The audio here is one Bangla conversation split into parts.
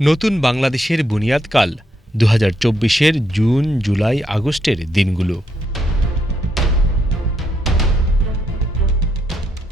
নতুন বাংলাদেশের বুনিয়াদকাল দু হাজার চব্বিশের জুন, জুলাই, আগস্টের দিনগুলো।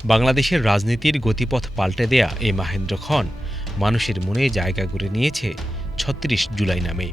বাংলাদেশের রাজনীতির গতিপথ পাল্টে দেয়া এ মাহেন্দ্র খন মানুষের মনে জায়গা করে নিয়েছে ছত্রিশ জুলাই নামে।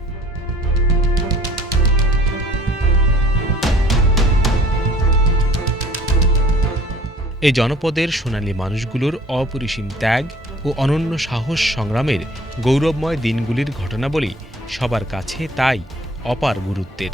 এই জনপদের সোনালী মানুষগুলোর অপরিসীম ত্যাগ ও অনন্য সাহস সংগ্রামের গৌরবময় দিনগুলির ঘটনাবলী সবার কাছে তাই অপার গুরুত্বের।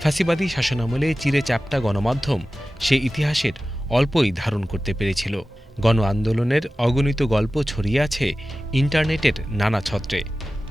ফ্যাসিবাদী শাসনামলে চিরে চাপটা গণমাধ্যম সে ইতিহাসের অল্পই ধারণ করতে পেরেছিল। গণ আন্দোলনের অগণিত গল্প ছড়িয়ে আছে ইন্টারনেটের নানা ছত্রে।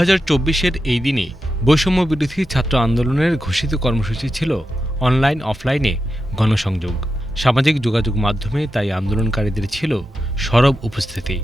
চব্বিশের এই দিনে বৈষম্য বিরোধী ছাত্র আন্দোলনের ঘোষিত কর্মসূচি ছিল অনলাইন, অফলাইনে গণসংযোগ। সামাজিক যোগাযোগ মাধ্যমে তাই আন্দোলনকারীদের ছিল সরব উপস্থিতি।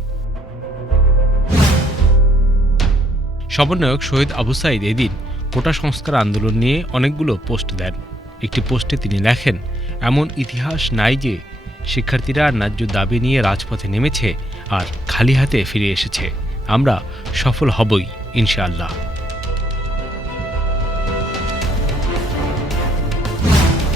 সমন্বয়ক শহীদ আবু সাইদ এদিন কোটা সংস্কার আন্দোলন নিয়ে অনেকগুলো পোস্ট দেন। একটি পোস্টে তিনি লেখেন, এমন ইতিহাস নাই যে শিক্ষার্থীরা ন্যায্য দাবি নিয়ে রাজপথে নেমেছে আর খালি হাতে ফিরে এসেছে। আমরা সফল হবই। ইনশাআল্লাহ।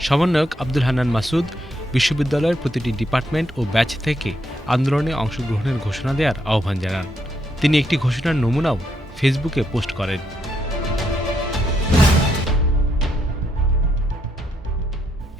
সমন্বয়ক আব্দুল হান্নান মাসুদ বিশ্ববিদ্যালয়ের প্রতিটি ডিপার্টমেন্ট ও ব্যাচ থেকে আন্দোলনে অংশগ্রহণের ঘোষণা দেওয়ার আহ্বান জানান। তিনি একটি ঘোষণার নমুনাও ফেসবুকে পোস্ট করেন।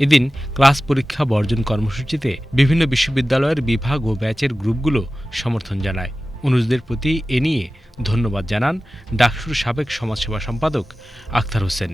এদিন ক্লাস পরীক্ষা বর্জন কর্মসূচিতে বিভিন্ন বিশ্ববিদ্যালয়ের বিভাগ ও ব্যাচের গ্রুপগুলো সমর্থন জানায়। অনুজদের প্রতি এ নিয়ে ধন্যবাদ জানান ডাকসুর সাবেক সমাজসেবা সম্পাদক আখতার হোসেন।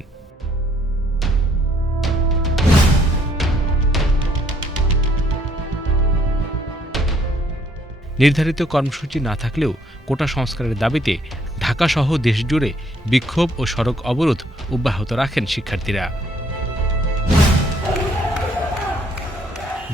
নির্ধারিত কর্মসূচি না থাকলেও কোটা সংস্কারের দাবিতে ঢাকাসহ দেশজুড়ে বিক্ষোভ ও সড়ক অবরোধ অব্যাহত রাখেন শিক্ষার্থীরা।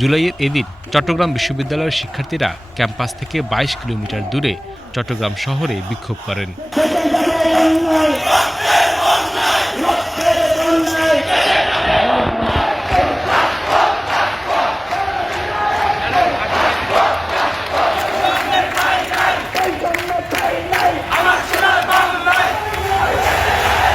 জুলাইয়ের এদিন চট্টগ্রাম বিশ্ববিদ্যালয়ের শিক্ষার্থীরা ক্যাম্পাস থেকে বাইশ কিলোমিটার দূরে চট্টগ্রাম শহরে বিক্ষোভ করেন।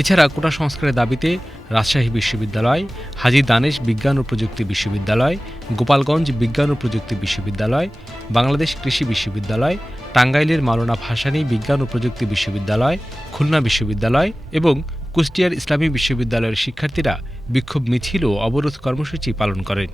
এছাড়া কোটা সংস্কারের দাবিতে রাজশাহী বিশ্ববিদ্যালয়, হাজী দানেশ বিজ্ঞান ও প্রযুক্তি বিশ্ববিদ্যালয়, গোপালগঞ্জ বিজ্ঞান ও প্রযুক্তি বিশ্ববিদ্যালয়, বাংলাদেশ কৃষি বিশ্ববিদ্যালয়, টাঙ্গাইলের মাওলানা ভাসানী বিজ্ঞান ও প্রযুক্তি বিশ্ববিদ্যালয়, খুলনা বিশ্ববিদ্যালয় এবং কুষ্টিয়ার ইসলামী বিশ্ববিদ্যালয়ের শিক্ষার্থীরা বিক্ষোভ মিছিল ও অবরোধ কর্মসূচি পালন করেন।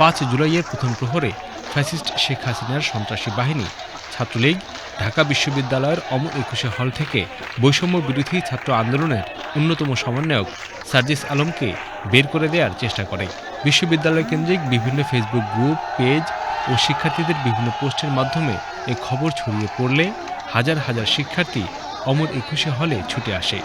পাঁচ জুলাইয়ের প্রথম প্রহরে ফ্যাসিস্ট শেখ হাসিনার সন্ত্রাসী বাহিনী। ছাত্রলীগ, ঢাকা বিশ্ববিদ্যালয়ের অমর একুশে হল থেকে বৈষম্য বিরোধী ছাত্র আন্দোলনের অন্যতম সমন্বয়ক সার্জিস আলমকে বের করে দেওয়ার চেষ্টা করে। বিশ্ববিদ্যালয় কেন্দ্রিক বিভিন্ন ফেসবুক গ্রুপ, পেজ ও শিক্ষার্থীদের বিভিন্ন পোস্টের মাধ্যমে এ খবর ছড়িয়ে পড়লে হাজার হাজার শিক্ষার্থী অমর একুশে হলে ছুটে আসে।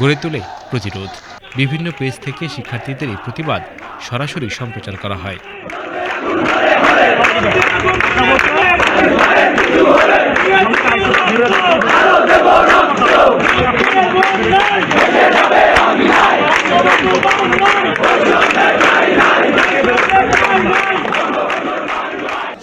গড়ে তোলে প্রতিরোধ। বিভিন্ন পেজ থেকে শিক্ষার্থীদের এই প্রতিবাদ সরাসরি সম্প্রচার করা হয়।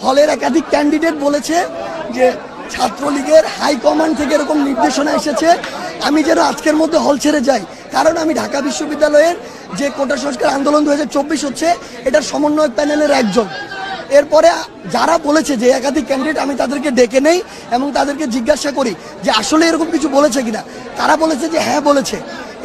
হলের একাধিক ক্যান্ডিডেট বলেছে যে ছাত্রলীগের হাইকমান্ড থেকে এরকম নির্দেশনা এসেছে। আমি যেন আজকের মধ্যে হল ছেড়ে যাই, কারণ আমি ঢাকা বিশ্ববিদ্যালয়ের যে কোটা সংস্কার আন্দোলন দুই হাজার চব্বিশ হচ্ছে, এটার সমন্বয় প্যানেলের একজন। এরপরে যারা বলেছে যে একাধিক ক্যান্ডিডেট আমি তাদেরকে ডেকে নেই এবং তাদেরকে জিজ্ঞাসা করি যে আসলে এরকম কিছু বলেছে কিনা, তারা বলেছে যে হ্যাঁ বলেছে।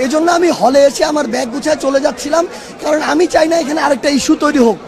এই জন্য আমি হলে এসে আমার ব্যাগ গুছায় চলে যাচ্ছিলাম, কারণ আমি চাই না এখানে আরেকটা ইস্যু তৈরি হোক।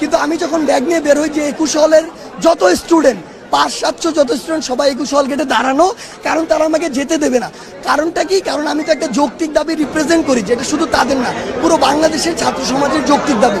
কিন্তু আমি যখন ব্যাগ নিয়ে বের হই যে একুশ হলের যত স্টুডেন্ট পাঁচ, সাতশো যত স্টুডেন্ট সবাই একুশ হল গেটে দাঁড়ানো, কারণ তারা আমাকে যেতে দেবে না। কারণটা কি? কারণ আমি তো একটা যৌক্তিক দাবি রিপ্রেজেন্ট করি, যেটা শুধু তাদের না, পুরো বাংলাদেশের ছাত্র সমাজের যৌক্তিক দাবি।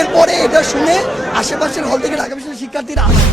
এরপরে এটা শুনে আশেপাশের হল থেকে ঢাকা বিশ্ববিদ্যালয়ের শিক্ষার্থীরা আসে।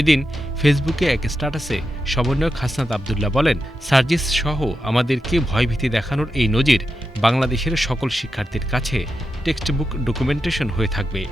এদিন ফেসবুকে এক স্ট্যাটাসে সমন্বয়ক হাসনাত আবদুল্লাহ বলেন, সার্জিস সহ আমাদেরকে ভয়ভীতি দেখানোর এই নজির বাংলাদেশের সকল শিক্ষার্থীর কাছে টেক্সট বুক ডকুমেন্টেশন হয়ে থাকবে।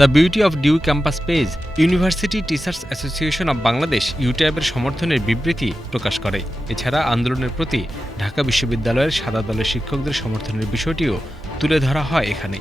The beauty of DU campus page university teachers association of Bangladesh ইউটিআবের সমর্থনের বিবৃতি প্রকাশ করে। এছাড়া আন্দোলনের প্রতি ঢাকা বিশ্ববিদ্যালয়ের সাদা দলের শিক্ষকদের সমর্থনের বিষয়টিও তুলে ধরা হয় এখানে।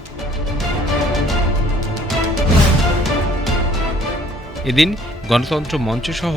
এদিন গণতন্ত্র মঞ্চ সহ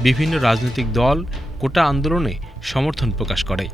বিভিন্ন রাজনৈতিক দল কোটা আন্দোলনে সমর্থন প্রকাশ করে।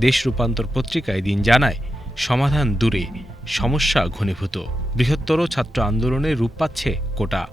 দেশ রূপান্তর পত্রিকা এদিন জানায় সমাধান দূরে, সমস্যা ঘনীভূত। বৃহত্তর ছাত্র আন্দোলনে রূপ পাচ্ছে কোটা।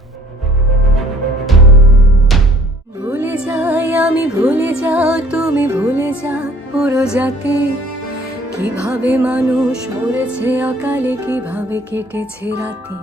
ভুলে যাই, আমি ভুলে যাও, তুমি ভুলে যাও পুরো জাতি কীভাবে মানুষ মরেছে অকালে, কীভাবে কেটেছে রাতে।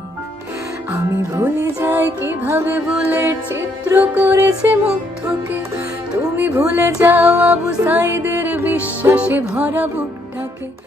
আমি ভুলে যাই, কীভাবে বুলেট চিত্র করেছে মুগ্ধকে। তুমি ভুলে যাও, আবু সাইদের বিশ্বাসে ভরা বুকটাকে।